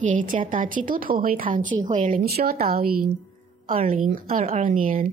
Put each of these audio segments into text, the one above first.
耶加达基督徒会堂聚会灵修导引，二零二二年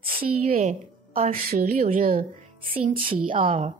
七月二十六日星期二，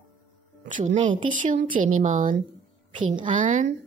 主内弟兄姐妹们平安。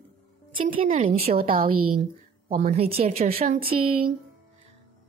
今天的灵修导引，我们会借着圣经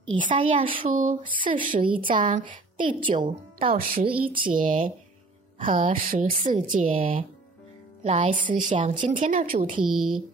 以赛亚书四十一章第九到十一节和十四节来思想今天的主题。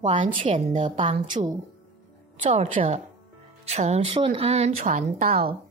完全的帮助。作者陈顺安传道。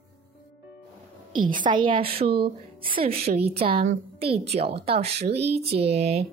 以赛亚书四十一章第九到十一节：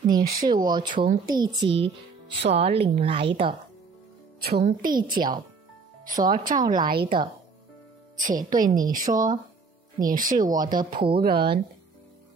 你是我从地极所领来的，从地角所召来的，且对你说：你是我的仆人，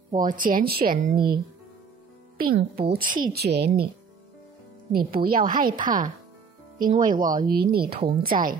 我拣选你，并不弃绝你。你不要害怕，因为我与你同在；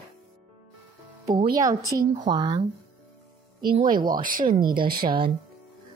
不要惊惶，因为我是你的神，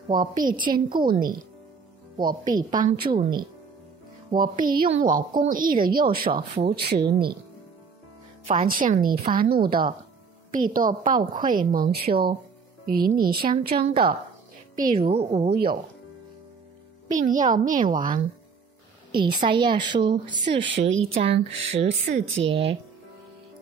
我必兼顾你，我必帮助你，我必用我公义的右手扶持你。凡向你发怒的，必多暴愧蒙羞；与你相争的，必如无有，并要灭亡。以赛亚书四十一章十四节：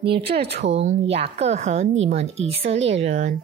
你这从雅各和你们以色列人，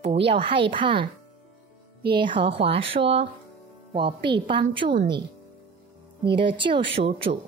不要害怕。耶和华说：“我必帮助你。你的救赎主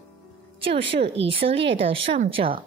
就是以色列的圣者。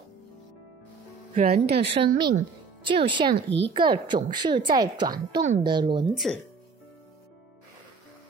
人的生命就像一个总是在转动的轮子，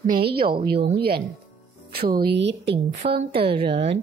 没有永远。”处于顶峰的人，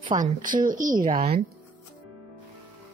反之亦然。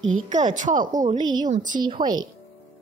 一个错误利用机会，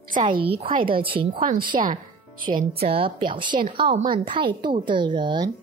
在愉快的情况下选择表现傲慢态度的人，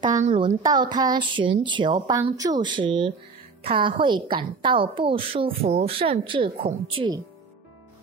当轮到他寻求帮助时，他会感到不舒服，甚至恐惧。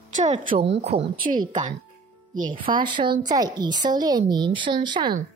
这种恐惧感也发生在以色列民身上。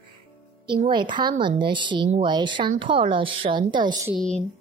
因为他们的行为伤透了神的心，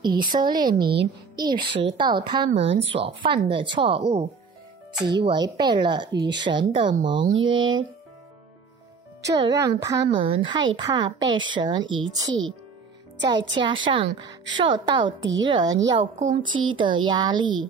以色列民意识到他们所犯的错误，即违背了与神的盟约，这让他们害怕被神遗弃，再加上受到敌人要攻击的压力，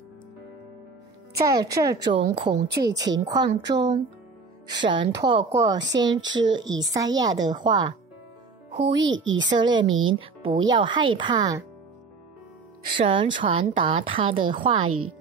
在这种恐惧情况中。神透过先知以赛亚的话，呼吁以色列民不要害怕。神传达他的话语，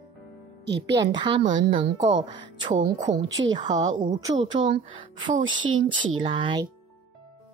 以便他们能够从恐惧和无助中复兴起来。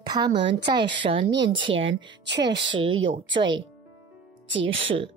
他们在神面前确实有罪，即使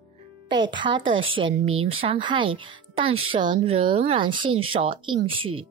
被他的选民伤害，但神仍然信守应许。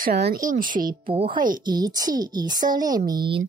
神应许不会遗弃以色列民，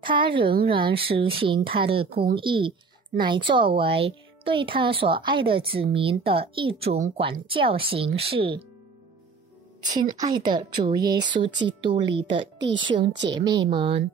他仍然实行他的公义，乃作为对他所爱的子民的一种管教形式。亲爱的主耶稣基督里的弟兄姐妹们，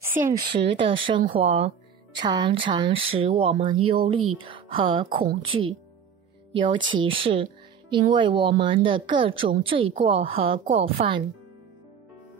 现实的生活常常使我们忧虑和恐惧，尤其是。因为我们的各种罪过和过犯，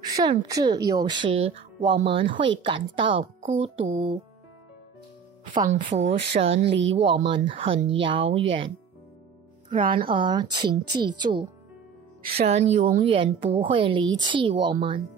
甚至有时我们会感到孤独，仿佛神离我们很遥远。然而，请记住，神永远不会离弃我们，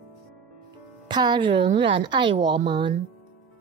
他仍然爱我们，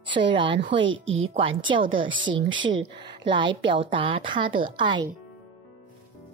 虽然会以管教的形式来表达他的爱。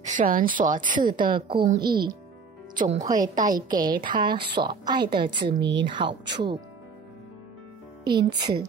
神所赐的公义，总会带给他所爱的子民好处。因此，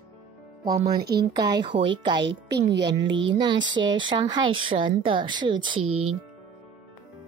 我们应该悔改，并远离那些伤害神的事情。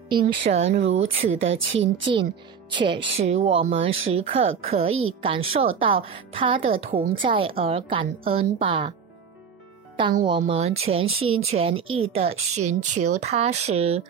因神如此的亲近，却使我们时刻可以感受到他的同在而感恩吧。当我们全心全意的寻求他时，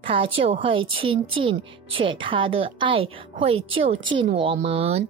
他就会亲近，且他的爱会就近我们。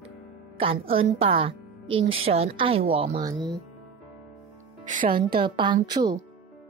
感恩吧，因神爱我们，神的帮助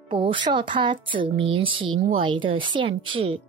不受他子民行为的限制。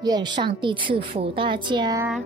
愿上帝赐福大家。